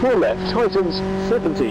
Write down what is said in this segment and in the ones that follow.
4 left, tightens 70.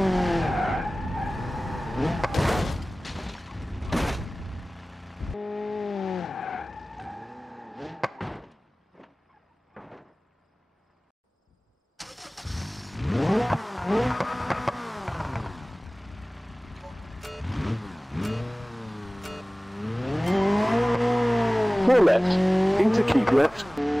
Four left, into keep left.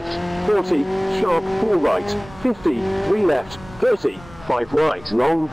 Left, 40, sharp, 4 right, 50, 3 left, 30, 5 right, long.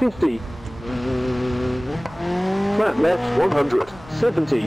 50. Flat left, 100, 70.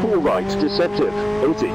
4 right, deceptive, 80.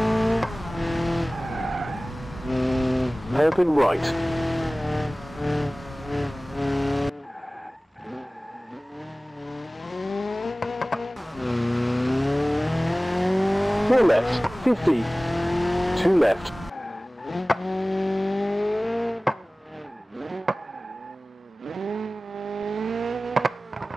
Hairpin right. Four left, 50. Two left.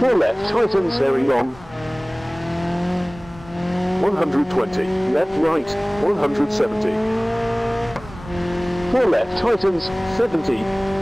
Four left, tightens very long. 120, left right, 170. Four left, tightens, 70.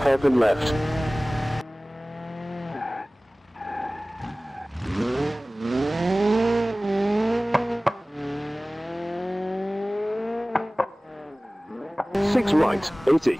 Hairpin left. Six right, 80.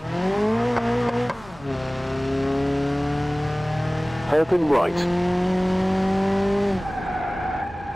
Hairpin right.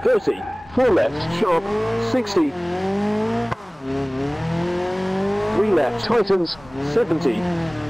30. Four left, sharp, 60. Three left, tightens, 70.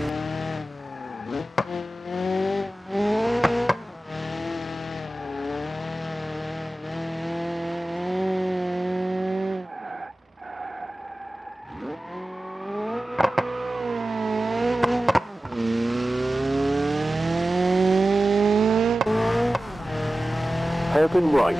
Hairpin right.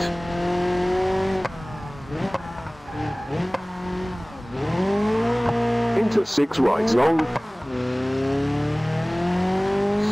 Into 6 right long.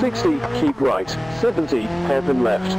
60, keep right. 70, hairpin left.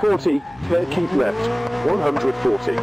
40, care keep left. 140.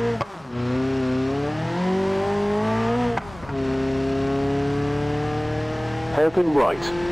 Hairpin right.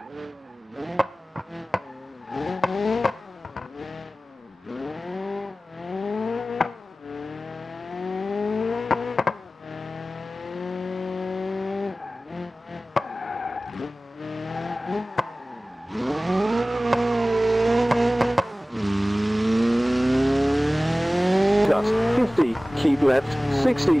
Cut, 50, keep left, 60.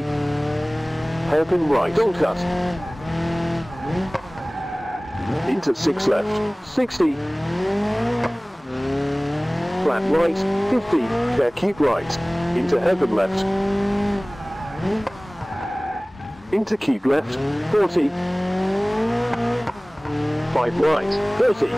Hairpin right, don't cut. Into 6 left, 60. Flat right, 50, there keep right. Into hairpin left. Into keep left, 40. 5 right, 30.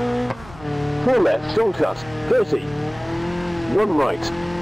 4 left, don't cut, 30. 1 right,